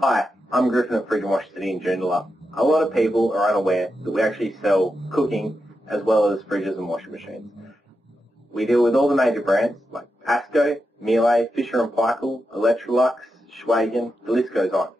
Hi, I'm Griffin at and Wash City in Joondalup. A lot of people are unaware that we actually sell cooking as well as fridges and washing machines. We deal with all the major brands like Pasco, Miele, Fisher & Paykel, Electrolux, Schwagen, the list goes on.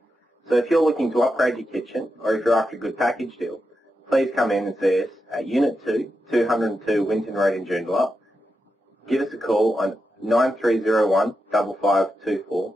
So if you're looking to upgrade your kitchen or if you're after a good package deal, please come in and see us at Unit 2, 202 Winton Road in Joondalup. Give us a call on 9301 5524.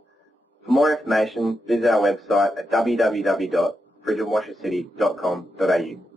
For more information, visit our website at www.fridgeandwashercity.com.au.